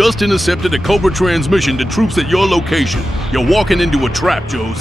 just intercepted a Cobra transmission to troops at your location. You're walking into a trap, Joes.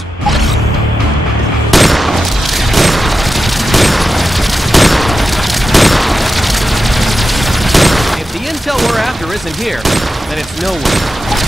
If the intel we're after isn't here, then it's nowhere.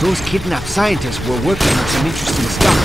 Those kidnapped scientists were working on some interesting stuff.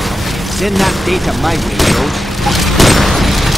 Send that data my way, Joe.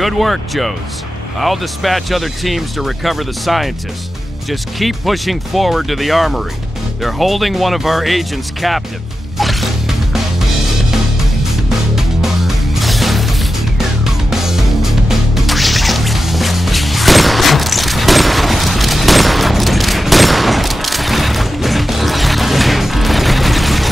Good work, Joes. I'll dispatch other teams to recover the scientists. Just keep pushing forward to the armory. They're holding one of our agents captive.